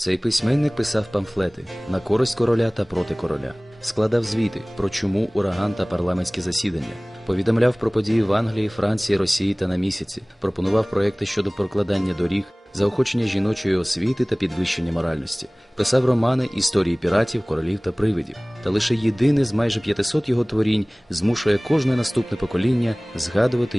Цей письменник писав памфлети на користь короля та проти короля, складав звіти про чуму, ураган та парламентські засідання, повідомляв про події в Англії, Франції, Росії та на місяці, пропонував проекти щодо прокладання доріг, заохочення жіночої освіти та підвищення моральності, писав романи, історії піратів, королів та привидів. Та лише єдине з майже 500 його творінь змушує кожне наступне покоління згадувати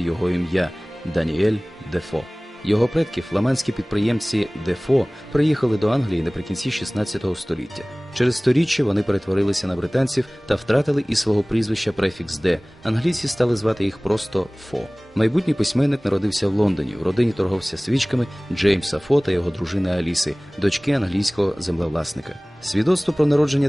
його ім'я Даніель Дефо. Його предки, фламандські підприємці Дефо, приїхали до Англії наприкінці 16 століття. Через сторіччя вони перетворилися на британців та втратили із свого прізвища префікс Д. Англійці стали звати їх просто Фо. Майбутній письменник народився в Лондоні в родині торговця свічками Джеймса Фо та його дружини Аліси, дочки англійського землевласника. Свідоцтво про народження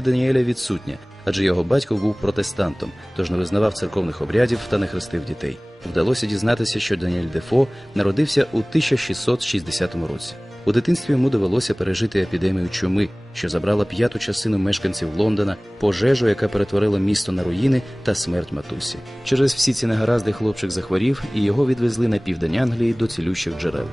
Даніеля відсутнє, адже його батько був протестантом, тож не визнавав церковних обрядів та не хрестив дітей. Вдалося дізнатися, що Даніель Дефо народився у 1660 році. У дитинстві йому довелося пережити епідемію чуми, що забрала п'яту частину мешканців Лондона, пожежу, яка перетворила місто на руїни та смерть матусі. Через всі ці негаразди хлопчик захворів, і його відвезли на південь Англії до цілющих джерел.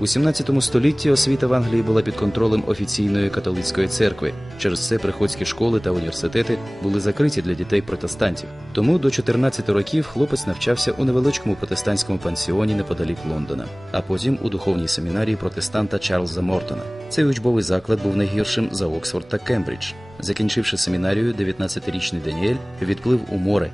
У 17 столітті освіта в Англії була під контролем офіційної католицької церкви. Через це приходські школи та університети були закриті для дітей протестантів. Тому до 14 років хлопець навчався у невеличкому протестантському пансіоні неподалік Лондона, а потім у духовній семінарії протестанта Чарльза Мортона. Цей учбовий заклад був найгіршим за Оксфорд та Кембридж. Закінчивши семінарію, 19-річний Даніель відплив у море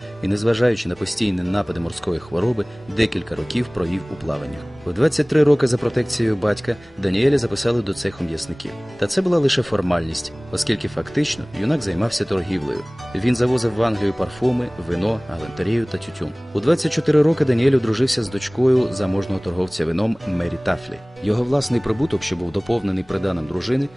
і, незважаючи на постійні напади морської хвороби, декілька років провів у плаваннях. У 23 роки за протекцією батька Даніеля записали до цеху м'ясників. Та це була лише формальність, оскільки фактично юнак займався торгівлею. Він завозив в Англію парфуми, вино, галантерію та тютюн. У 24 роки Даніель одружився з дочкою заможного торговця вином Мері Тафлі. Його власний прибуток, що був доповнений приданим дружини,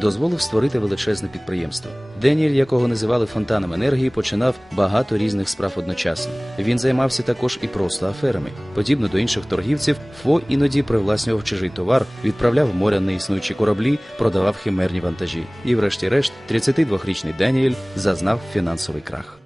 дозволив створити величезне підприємство. Деніель, якого називали фонтаном енергії, починав багато різних справ одночасно. Він займався також і просто аферами. Подібно до інших торгівців, Фо іноді привласнював чужий товар, відправляв моря неіснуючі кораблі, продавав химерні вантажі. І, врешті-решт, 32-річний Деніель зазнав фінансовий крах.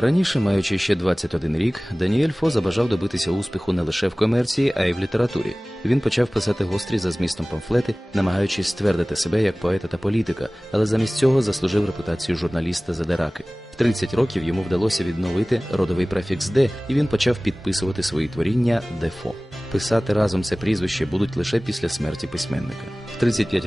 Раніше, маючи ще 21 рік, Даніель Фо забажав добитися успіху не лише в комерції, а й в літературі. Він почав писати гострі за змістом памфлети, намагаючись ствердити себе як поета та політика, але замість цього заслужив репутацію журналіста задираки. В 30 років йому вдалося відновити родовий префікс Д, і він почав підписувати свої творіння Дефо. Писати разом це прізвище будуть лише після смерті письменника. В 35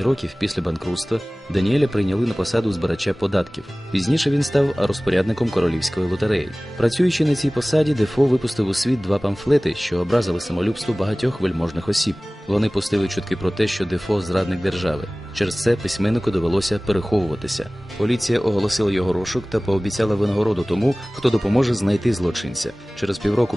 років після банкрутства Даніеля прийняли на посаду збирача податків. Пізніше він став розпорядником королівської лотереї. Працюючи на цій посаді, Дефо випустив у світ два памфлети, що образили самолюбство багатьох вельможних осіб. Вони пустили чутки про те, що Дефо зрадник держави. Через це письменнику довелося переховуватися. Поліція оголосила його розшук та пообіцяла винагороду тому, хто допоможе знайти злочинця. Через півроку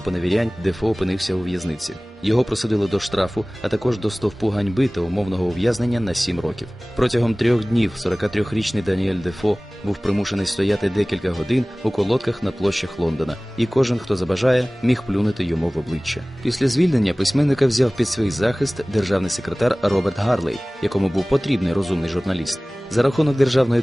поневірянь Дефо опинився у в'язниці. Його просудили до штрафу, а також до стовпу ганьби та умовного ув'язнення на 7 років. Протягом трьох днів 43-річний Даніель Дефо був примушений стояти декілька годин у колодках на площах Лондона, і кожен, хто забажає, міг плюнути йому в обличчя. Після звільнення письменника взяв під свій захист державний секретар Роберт Гарлей, якому був потрібний розумний журналіст. За рахунок державної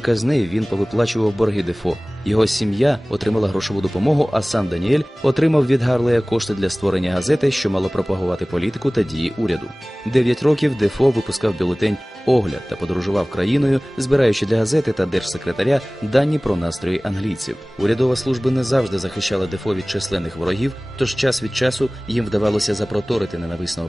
казни він повиплачував борги Дефо. Його сім'я отримала грошову допомогу, а сам Даніель отримав від Гарлея кошти для створення газети, що мало пропагувати політику та дії уряду. Дев'ять років Дефо випускав бюлетень огляд та подорожував країною, збираючи для газети та держсекретаря дані про настрої англійців. Урядова служба не завжди захищала Дефо від численних ворогів, тож час від часу їм вдавалося запроторити ненависного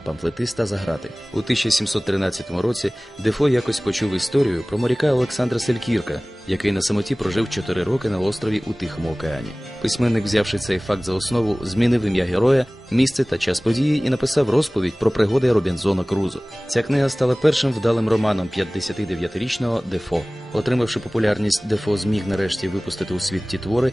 памфлетиста за грати. У 1713 році Дефо якось почув історію про моряка Олександра Селькірка, який на самоті прожив 4 роки на острові у Тихому океані. Письменник, взявши цей факт за основу, змінив ім'я героя, місце та час події і написав розповідь про пригоди Робінзона Крузо. Ця книга стала першим вдалим романом 59-річного Дефо. Отримавши популярність, Дефо зміг нарешті випустити у світ ті твори,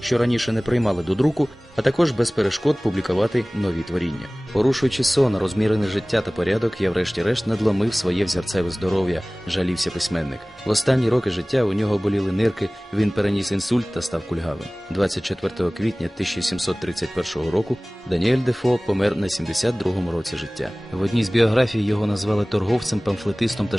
що раніше не приймали до друку, а також без перешкод публікувати нові творіння. Порушуючи сон, розмірене життя та порядок, я врешті-решт надломив своє взірцеве здоров'я, жалівся письменник. В останні роки життя у нього боліли нирки, він переніс інсульт та став кульгавим. 24 квітня 1731 року Даніель Дефо помер на 72-му році життя. В одній з біографій його назвали торговцем, памфлетистом та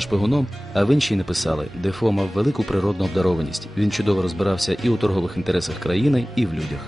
шпигуном, а в іншій написали, Дефо мав велику природну обдарованість. Він чудово розбирався і у торгових інтересах країни, і в людях.